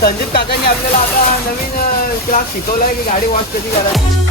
संदीप काकांनी आपल्याला आता नवीन क्लास शिकवलाय की गाडी वॉश कशी करायची?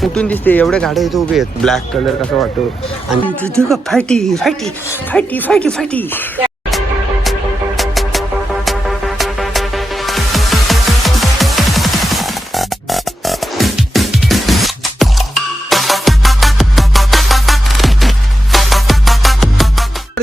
कुठून दिसते? एवढ्या गाड्या इथे उभे आहेत. ब्लॅक कलर कसा वाटतो? आणि फायटी फायटी फायटी फायटी फायटी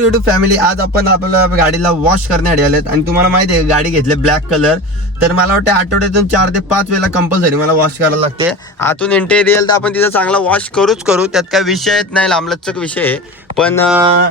युट्यूब फॅमिली आज आपण आपल्या गाडीला वॉश करण्यासाठी आलेत आणि तुम्हाला माहिती आहे गाडी घेतली ब्लॅक कलर तर मला वाटतं आठवड्यातून चार ते पाच वेळेला कंपल्सरी मला वॉश करायला लागते. आतून इंटेरियल तर आपण तिथं चांगला वॉश करूच करू. त्यात काय विषय येत नाही लांबलचक विषय आहे. पण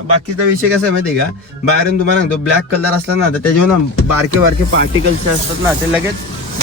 बाकीचा विषय कसा आहे माहिती आहे का? बाहेरून तुम्हाला सांगतो ब्लॅक कलर असला ना तर त्याच्यावर ना बारके बारके पार्टिकल्स असतात ना ते लगेच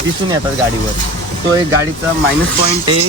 दिसून येतात गाडीवर. तो एक गाडीचा मायनस पॉईंट आहे.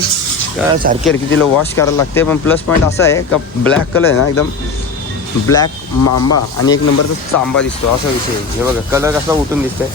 का सारखे सारखी तिला वॉश करायला लागते. पण प्लस पॉईंट असा आहे का ब्लॅक कलर आहे ना एकदम ब्लॅक मांबा आणि एक नंबरचा चांबा दिसतो असा विषय हे बघा कलर कसा उठून दिसतोय.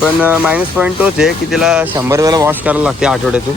पण मायनस पॉईंट तोच आहे की तिला शंभर वेळा वॉश करायला लागते आठवड्यातून.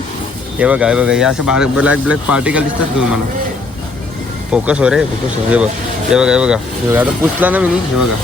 हे बघा हे बघा हे असं बारीक ब्लॅक ब्लॅक पार्टिकल दिसतात तुम्हाला? फोकस हो रे फोकस हो. हे बघ हे बघा हे बघा. हे बघा आता पुसला ना मी हे बघा.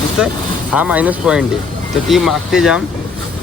दिसतंय? हा मायनस पॉईंट आहे. तर ती मागते जाम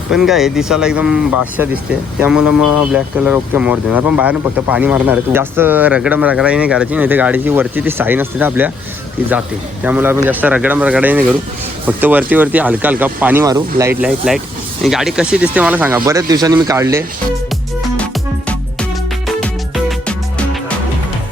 पण काय दिसायला एकदम बादशाह दिसते. त्यामुळं मग ब्लॅक कलर ओके मोर देणार. पण बाहेरून फक्त पाणी मारणार आहे जास्त रगडम रगडाई नाही करायची. नाही तर गाडीची वरची ती साईन असते ना आपल्या ती जाते. त्यामुळे आपण जास्त रगडम रगडाई नाही करू. फक्त वरती वरती हलका हलका पाणी मारू. लाइट लाइट लाइट आणि गाडी कशी दिसते मला सांगा. बऱ्याच दिवसांनी मी काढले.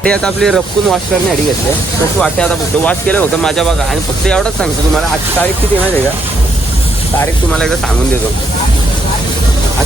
ते आता आपले रपकून वॉश करण्यासाठी घेतले. कसं वाटते आता फक्त. वॉश केलं होतं माझ्या बघा. आणि फक्त एवढंच सांगतो तुम्हाला. आज तारीख किती आहे माहिती आहे का? तारीख तुम्हाला एकदा सांगून देतो.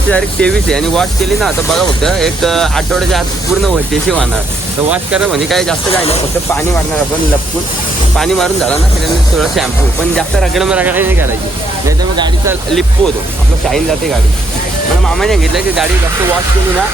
आजची तारीख तेवीस आहे आणि वॉश केली ना तर बघा फक्त एक आठवड्याच्या आत पूर्ण होतेशी वाहणार. तर वॉश करा म्हणजे काही जास्त काय नाही फक्त पाणी मारणार आपण लपकून. पाणी मारून झालं ना त्याच्यानंतर थोडं शॅम्पू पण जास्त रगडम रगडाई नाही करायची. नाही तर मग गाडीचा लिप्पू होतो. आपलं शाईन जाते गाडी. मला मामाने सांगितलं की गाडी जास्त वॉश केली ना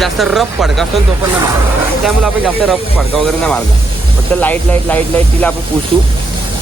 जास्त रफ पडका असतो आणि तो पण नाही मारला त्यामुळे आपण जास्त रफ पडका वगैरे नाही मारला फक्त लाइट लाइट लाइट लाइट तिला आपण पुसू.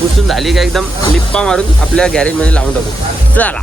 पुसून झाली का एकदम लिप्पा मारून आपल्या गॅरेजमध्ये लावून टाकू. चला.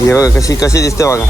हे बघा कशी कशी दिसते बघा.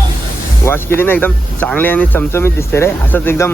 वॉश केली ना एकदम चांगली आणि चमचमीत दिसते रे. असंच एकदम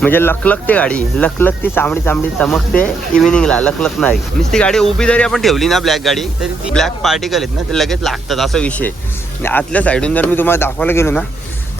म्हणजे लखलखते गाडी. लखलखती चांबडी चांबडी चमकते इव्हिनिंगला लखलख नाही. नुसती गाडी उभी जरी आपण ठेवली ना ब्लॅक गाडी तरी ती ब्लॅक पार्टिकल आहेत ना ते लगेच लागतात. असा विषय आणि आतल्या साईडून जर मी तुम्हाला दाखवायला गेलो ना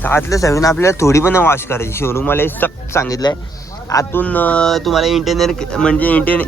तर आतल्या साईडून आपल्याला थोडी पण वॉश करायची. शोरूम मला हे सांगितलं आहे आतून तुम्हाला इंटेरियर म्हणजे इंटेन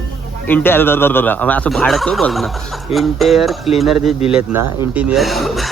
इंटेरियर असं भाडं बोलतो ना इंटेरियर क्लीनर जे दिलेत ना इंटेरियर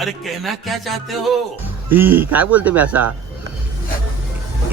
अरे कहना क्या चाहते हो? ही काय बोलते मी असा?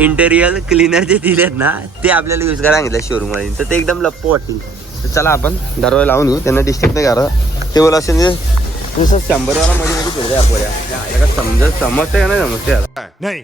इंटेरियर क्लीनर जे दिलेत ना ते आपल्याला यूज करायला सांगितलं शोरूममध्ये तर ते एकदम लप्प वाटतील. तर चला आपण दरवाजा लावून घेऊ. त्यांना डिस्टर्ब नाही करा ते बोला असेल म्हणजे नुसतं शंभरवाला मध्ये मध्ये फिरते आपल्या समजत समजते का नाही समजते? नहीं.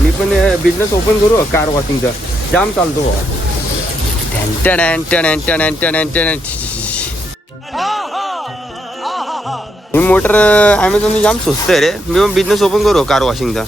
मी पण बिझनेस ओपन करू कार वॉशिंगचा जाम चालतो. बुवा. टॅन टॅन टॅन टॅन टॅन टॅन. ही मोटर ॲमेझॉन जाम स्वस्त आहे रे. मी पण बिझनेस ओपन करू कार वॉशिंगचा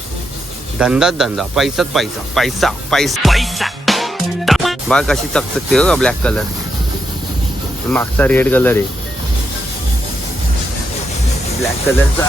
धंदाच धंदा. पैसाच पैसा. पैसा पैसा. पैसा बा कशी चकचकते हो ब्लॅक कलर मागचा रेड कलर आहे. ब्लॅक कलरचा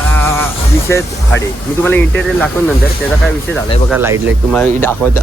विषय हाड आहे. मी तुम्हाला इंटेरियर दाखवून नंतर त्याचा काय विषय झाला आहे बघा लाइट लाइट तुम्हाला दाखवायचा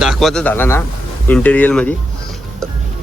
दाखवायचा झाला ना इंटेरियलमध्ये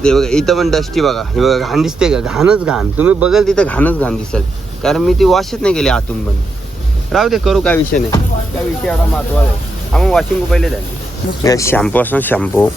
ते बघा इथं पण डस्टी बघा. हे बघा घाण दिसते का? घाणच घाण. तुम्ही बघाल तिथं घाणच घाण दिसेल. कारण मी ती वॉशच नाही केली आतून पण. राहू दे करू काय विषय नाही. काय विषय एवढा महत्त्वाचा आहे? आम्ही वॉशिंग पहिले झाली शॅम्पू असतो शॅम्पू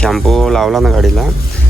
शॅम्पू लावला ना गाडीला.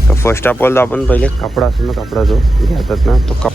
तर फर्स्ट ऑफ ऑल आपण पहिले कपडा असतो ना कपडा जो घेतात ना तो कप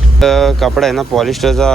कपडा आहे ना पॉलिस्टरचा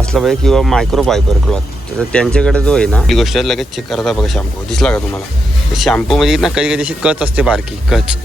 असला पाहिजे किंवा मायक्रो फायबर क्लॉथ तर त्यांच्याकडे जो आहे ना ही गोष्ट लगेच चेक करता बघा शॅम्पू दिसला का तुम्हाला? शॅम्पूमध्ये ना कधी कधी अशी कच असते बारकी कच.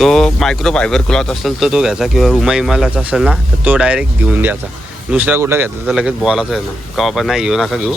तो मायक्रो फायबर क्लॉथ असेल तर तो घ्यायचा किंवा रुमा इमालाचा असेल ना तर तो डायरेक्ट घेऊन द्यायचा. दुसरा कुठला घेतला तर लगेच बॉलाचा आहे ना. कवा पण नाही घेऊ नका घेऊ.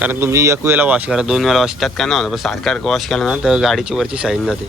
कारण तुम्ही एक वेळेला वॉश करा दोन वेळा वॉश त्यात काय नाही होणार. पण वॉश केला ना तर गाडीची वरची साईन जाते.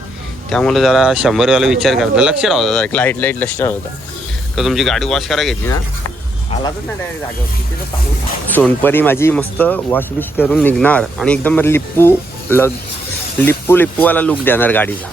त्यामुळे जरा शंभर वेळेला विचार करता. लक्ष राहता एक लाइट लाइट लक्ष राहता का तुमची गाडी वॉश करायला घेतली ना आला तर ना डायरेक्ट जागेवरती सोनपरी माझी मस्त वॉश बिश करून निघणार. आणि एकदम लिप्पू लग लिप्पू लिप्पूवाला लुक देणार गाडीचा.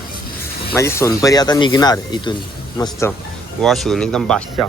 माझी सोनपरी आता निघणार इथून. मस्त. वॉश होऊन एकदम बादशाह.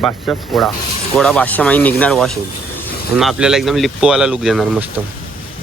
बादशाह स्कोडा स्कोडा बादशाह माझी निघणार वॉश होऊन मग आपल्याला एकदम लिप्पोवाला लुक देणार मस्त.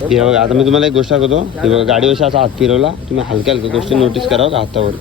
हे बघा आता मी तुम्हाला एक गोष्ट सांगतो हे बघा गाडीवर असा हात फिरवला. तुम्ही हलक्या हलक्या गोष्टी नोटीस करावं का हातावर?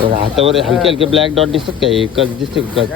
बघा, हातावर हलके हलके ब्लॅक डॉट दिसतात काय हे कच दिसते कच?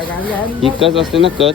ही कच असते ना कच.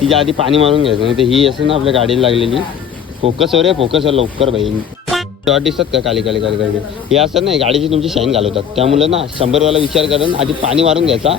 तिच्या आधी पाणी मारून घ्यायचं नाही तर ही असते ना आपल्या गाडीला लागलेली. फोकसवर आहे फोकसवर लवकर बाई डॉट दिसतात का काली काली काली काली? हे असतात नाही गाडीची तुमची शाईन घालवतात. त्यामुळं ना शंभरवाला विचार करून आधी पाणी मारून घ्यायचा.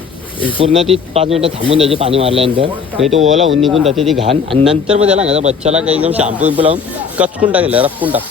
पूर्ण ती पाच मिनटं थांबून द्यायची पाणी मारल्यानंतर हे तो ओला होऊन निघून जाते ती घाण. आणि नंतर मग त्याला घ्यायचा बच्चाला काही एकदम शॅम्पू विम्पू लावून कचकून टाकेल रपकून टाक.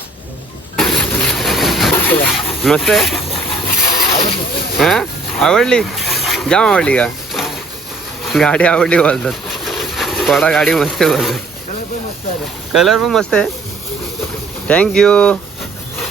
मस्त आहे? हां? आवडली? जाम आवडली का? गाडी आवडली बोलतात. थोडा गाडी मस्त आहे बोलतात. कलर पण मस्त आहे. थँक्यू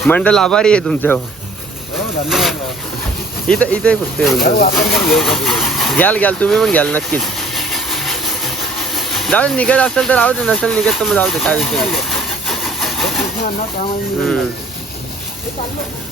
मंडल आभारी आहे तुमच्यावर इथं इथं फक्त घ्याल घ्याल तुम्ही पण घ्याल नक्कीच. जाऊ निघत असेल तर राहू दे नसेल निघत तर मग जाऊ दे काय विषय.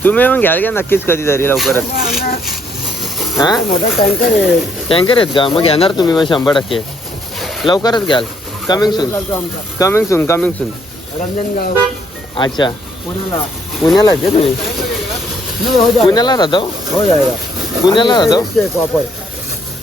तुम्ही पण घ्याल घ्या नक्कीच कधीतरी लवकरच. हा? मोठा टँकर आहे टँकर आहेत का? मग घेणार तुम्ही मग शंभर टक्के. लवकरच घ्याल. Coming soon coming soon coming soon Ranjangaon. अच्छा. पुण्याला. का तुम्ही? हो. पुण्याला राहतो? हो जाएगा पुण्याला राहतो? प्रॉपर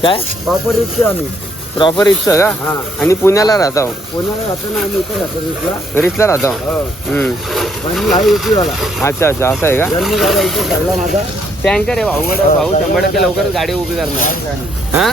काय? प्रॉपर रिक्षा आम्ही. प्रॉपर इथचं का? हा. आणि पुण्याला राहतो? पुण्याला राहतो ना आम्ही इथे राहतो रिसला हो. अच्छा अच्छा. असं आहे का? इथे माझा. टँकर आहे भाऊ. भाऊ शंभर टक्के लवकरच गाडी उभी करणार. हा?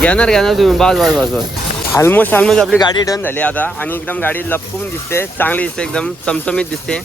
घेणार घेणार तुम्ही. बस बस बस बस. ऑलमोस्ट ऑलमोस्ट आपली गाडी डन झाली आता. आणि एकदम गाडी लपकून दिसते. चांगली दिसते एकदम चमचमीत दिसते.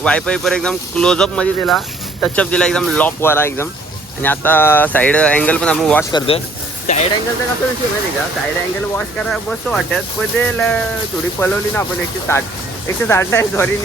वायपाईपर एकदम क्लोजअपमध्ये दिला. टचअप दिला एकदम लॉकवाला एकदम. आणि आता साईड अँगल पण आपण वॉश करतोय. साईड अँगलचा कसा विषय माहिती आहे का? साईड अँगल वॉश करायला बसतो वाटत. पण ते ल- थोडी पलवली ना आपण एकशे साठ. एकशे साठ नाही सॉरी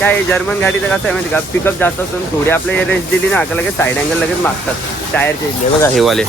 काय जर्मन गाडीचं कसं आहे माहिती का? पिकअप जास्त असून थोडी आपल्या रेस्ट दिली ना का लगेच साईड अँगल लगेच मागतात. टायर चेंज बघा हे वाले.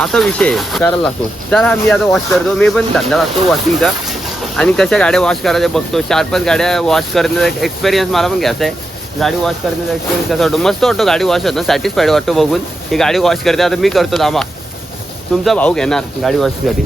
असा विषय करायला लागतो. तर हा मी आता वॉश करतो. मी पण धंदा लागतो वॉशिंगचा आणि कशा गाड्या वॉश करायच्या बघतो. चार पाच गाड्या वॉश करण्याचा एक्सपिरियन्स मला पण घ्यायचा आहे. गाडी वॉश करण्याचा एक्सपिरियन्स कसा वाटतो? मस्त वाटतो गाडी वॉश होतं सॅटिस्फाईड वाटतो बघून. ही गाडी वॉश करते आता मी करतो दामा तुमचा भाऊ घेणार गाडी वॉशसाठी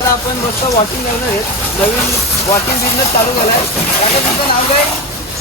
तर आपण मस्त वॉशिंग करणार आहेत. नवीन वॉशिंग बिझनेस चालू झाला आहे तुमचं नाव काय?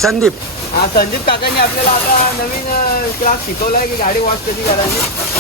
संदीप. हा संदीप काकांनी आपल्याला आता नवीन क्लास शिकवला आहे की गाडी वॉश कशी करायची?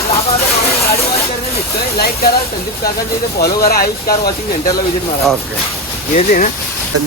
आपण आता गाडी- गाडी वॉश करणे शिकतोय लाईक करा संदीप काकांच्या इथे फॉलो करा. आयुष कार वॉशिंग सेंटरला व्हिजिट मारा. ओके येते ना?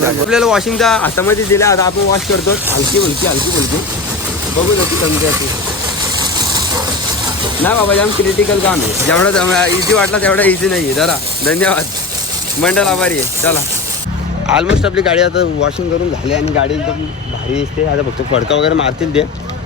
आपल्याला वॉशिंगचा हातामध्ये दिला आता आपण वॉश करतो हलकी फुलकी हलकी फुलकी. बघू नक्की समजायची नाही बाबा जाम क्रिटिकल काम आहे. जेवढा इझी वाटला तेवढा इझी नाही आहे जरा धन्यवाद. मंडळ आभारी आहे. चला. ऑलमोस्ट आपली गाडी आता वॉशिंग करून झाली आणि गाडी एकदम भारी दिसते. आता फक्त फडका वगैरे मारतील ते.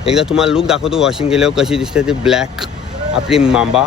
एकदा तुम्हाला लुक दाखवतो वॉशिंग केल्यावर कशी दिसते ती ब्लॅक आपली मांबा.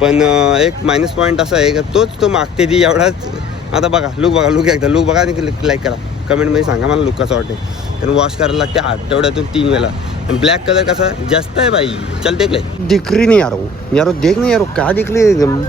पण एक मायनस पॉईंट असा आहे का तोच तो मागते ती एवढाच. आता बघा लुक बघा लुक एकदा लुक बघा आणि लाईक करा. कमेंटमध्ये सांगा मला लुक कसा वाटते कारण वॉश करायला लागते आठवड्यातून तीन वेळा. आणि ब्लॅक कलर कसा जास्त आहे बाई. चल देख ले दिख रही नाही यारो हो. यारो देख नाही यारो हो. का दिखली एकदम?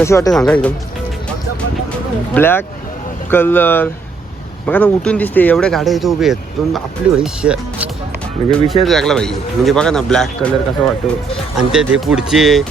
कशी वाटते सांगा एकदम? ब्लॅक कलर बघा ना उठून दिसते. एवढ्या गाड्या इथे उभे आहेत. पण आपली भविष्य म्हणजे विषयच लागला पाहिजे. म्हणजे बघा ना ब्लॅक कलर कसा वाटतो. आणि ते ते पुढचे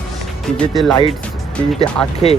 तिचे ते लाईट्स तिचे ते आखे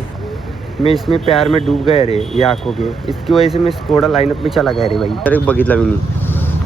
मैं इसमें प्यार में डूब गया रे ये आँखों के. इसकी वजह से मैं स्कोडा लाईनअप में चला गया रे भाई. तर बघितला मी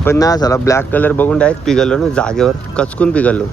पण ना चला ब्लॅक कलर बघून डायरेक्ट पिघललो ना जागेवर. कचकून पिघललो.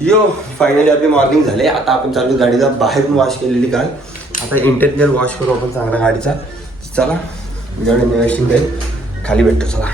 यो फायनली आपली मॉर्निंग झाले. आता आपण चालू गाडीचा बाहेरून वॉश केलेली काल. आता इंटेरियर वॉश करू आपण चांगला गाडीचा. चला जेवढे निवेस्टिंग जाईल खाली भेटतो चला.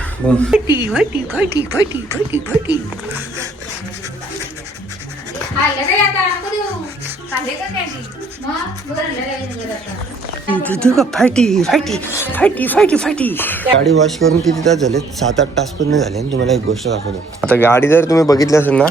गाडी वॉश करून किती तास झाले? सात आठ तास पण झाले आणि तुम्हाला एक गोष्ट दाखवतो. आता गाडी जर तुम्ही बघितली असेल ना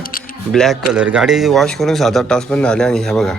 ब्लॅक कलर गाडी वॉश करून सात आठ तास पण झाले आणि ह्या बघा.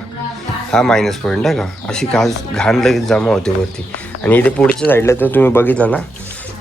हा मायनस पॉईंट आहे का? अशी घास घाण लगेच जमा होते वरती. आणि इथे पुढच्या साईडला तर तुम्ही बघितलं ना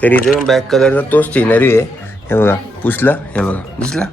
तर इथे ब्लॅक कलरचा तोच सिनरी आहे. हे बघा पुसला हे बघा दिसला?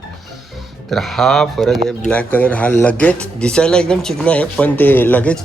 तर हा फरक आहे ब्लॅक कलर हा लगेच दिसायला एकदम चिकना आहे पण ते लगेच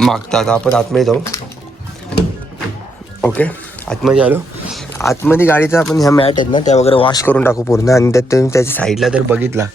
मागतात. आपण आतमध्ये जाऊ. ओके आतमध्ये आलो. आतमध्ये गाडीचा आपण ह्या मॅट आहेत ना त्या वगैरे वॉश करून टाकू पूर्ण. आणि त्यात तुम्ही त्याच्या साईडला जर बघितला.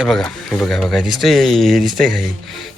हे बघा हे बघा हे बघा दिसतंय हे दिसतंय का हे?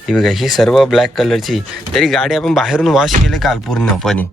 ही बघा ही सर्व ब्लॅक कलरची तरी गाडी आपण बाहेरून वॉश केली काल पूर्णपणे.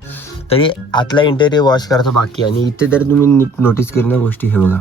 तरी आतला इंटेरियर वॉश करायचा बाकी आणि इथे तर तुम्ही नोटीस केली ना गोष्टी हे बघा.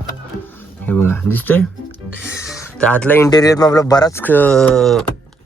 हे बघा दिसतंय? तर आतला इंटेरियर मग आपला बराच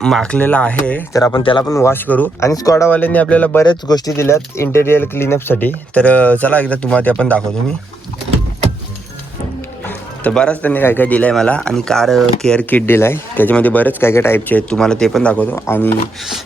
माखलेला आहे. तर आपण त्याला पण वॉश करू. आणि स्कॉडावाल्यांनी आपल्याला बऱ्याच गोष्टी दिल्यात इंटेरियर क्लीनअपसाठी तर चला एकदा तुम्हाला ते आपण दाखवतो मी. तर बराच त्यांनी काय काय दिलं आहे मला आणि कार केअर किट दिलं आहे त्याच्यामध्ये बरेच काय काय टाईपचे आहेत तुम्हाला ते पण दाखवतो. आणि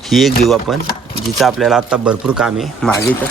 ही एक घेऊ आपण जिचं आपल्याला आत्ता भरपूर काम आहे. मागे तर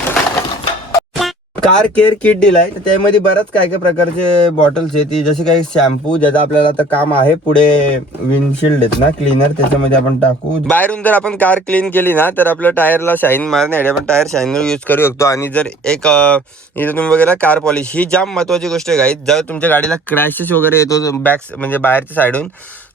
कार केअर किट दिलाय. त्यामध्ये बऱ्याच काय काय प्रकारचे बॉटल्स आहेत. ती जसे काही शॅम्पू ज्याचं आपल्याला आता काम आहे पुढे विंडशिल्ड आहेत ना क्लीनर त्याच्यामध्ये आपण टाकू. बाहेरून जर आपण कार क्लीन केली ना तर आपल्या टायरला शाईन मारण्यासाठी आपण टायर शाईनर यूज करू शकतो. आणि जर एक अं, तुम्ही वगैरे कार पॉलिश ही जाम महत्वाची गोष्ट आहे guys. जर तुमच्या गाडीला क्रॅशेस वगैरे येतो बॅक म्हणजे बाहेरच्या साईडून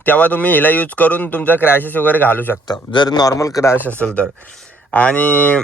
तेव्हा तुम्ही हिला यूज करून तुमचा क्रॅशेस वगैरे घालू शकता. जर नॉर्मल क्रॅश असेल तर. आणि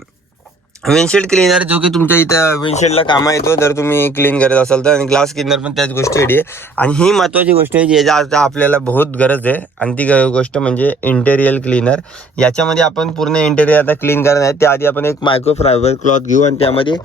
विंडशील्ड क्लीनर जो की तुमच्या इथं विंडशील्डला कामा येतो जर तुम्ही क्लीन करत असाल तर. आणि ग्लास क्लीनर पण त्याच गोष्टी आहे. आणि ही महत्त्वाची गोष्ट आहे ज्याच्या आता आपल्याला बहुत गरज आहे. आणि ती गोष्ट म्हणजे इंटेरियल क्लीनर याच्यामध्ये आपण पूर्ण इंटेरियर आता क्लीन करणार आहे. त्याआधी आपण एक मायक्रो फायबर क्लॉथ घेऊ आणि त्यामध्ये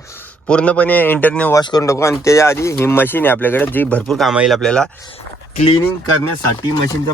पूर्णपणे इंटरने वॉश करून टाकू. आणि त्याच्या आधी ही मशीन आहे आपल्याकडे जी भरपूर कामा येईल आपल्याला. क्लिनिंग करण्यासाठी मशीनचा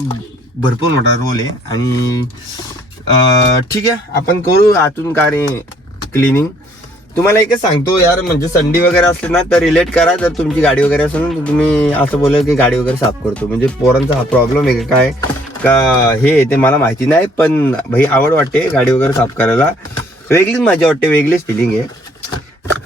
भरपूर मोठा रोल आहे. आणि ठीक आहे. आपण करू आतून कार्य. क्लिनिंग तुम्हाला एकच सांगतो यार म्हणजे संडी वगैरे असले ना तर रिलेट करा. जर तुमची गाडी वगैरे असेल ना तर तुम्ही असं बोलाल की गाडी वगैरे साफ करतो. म्हणजे पोरांचा हा प्रॉब्लेम आहे का काय? का हे ते मला माहिती नाही पण भाई आवड वाटते गाडी वगैरे साफ करायला. वेगळीच मजा वाटते वेगळीच फिलिंग आहे.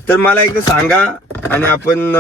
तर मला एकदा सांगा आणि आपण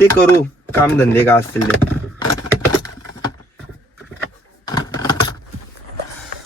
ते करू. कामधंदे का असतील ते.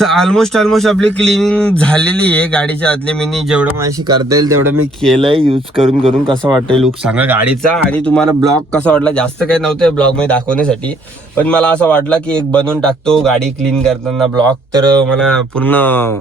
तर ऑलमोस्ट ऑलमोस्ट आपली क्लिनिंग झालेली आहे. गाडीच्या आतले मी जेवढं माझी करता येईल तेवढं मी केलंय. यूज करून करून कसं वाटतंय लुक सांगा गाडीचा. आणि तुम्हाला ब्लॉग कसा वाटला? जास्त काही नव्हतं ब्लॉगमध्ये दाखवण्यासाठी. पण मला असं वाटलं की एक बनवून टाकतो. गाडी क्लीन करताना ब्लॉग तर मला पूर्ण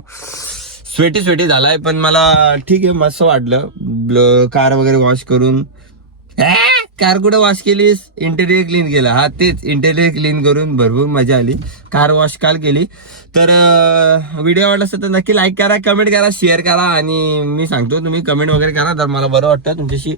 स्वेटी स्वेटी झालाय. पण मला ठीक आहे मस्त वाटलं. कार वगैरे वॉश करून. कार कुठं वॉश केलीस? इंटेरियर क्लीन केलं. हा तेच. इंटेरियर क्लीन करून भरपूर मजा आली. कार वॉश काल केली. तर व्हिडिओ आवडला असेल तर नक्की लाईक करा कमेंट करा शेअर करा आणि मी सांगतो तुम्ही कमेंट वगैरे करा. तर मला बरं वाटतं तुमच्याशी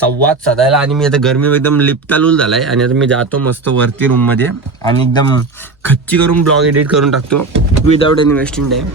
संवाद साधायला आणि मी आता गरमी एकदम लिपतालूल आहे आणि आता मी जातो मस्त वरती रूममध्ये आणि एकदम खच्ची करून ब्लॉग एडिट करून टाकतो विदाऊट एनी वेस्टिंग टाईम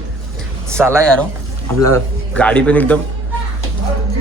चला यारो. आपला गाडी पण एकदम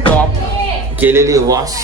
टॉप केलेली वॉश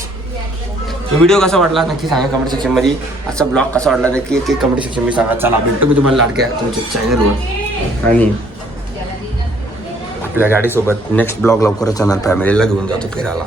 व्हिडिओ कसा वाटला? नक्की सांगा कमेंट सेक्शनमध्ये असा ब्लॉग कसा वाटला? नक्की एक कमेंट सेक्शनमध्ये सांगा. चला भेटतो मी तुम्हाला लाडक्या तुमच्या चॅनलवर आणि आपल्या गाडीसोबत नेक्स्ट ब्लॉग लवकरच येणार. फॅमिलीला घेऊन जातो फिरायला.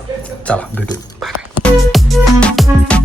चला भेटू. बाय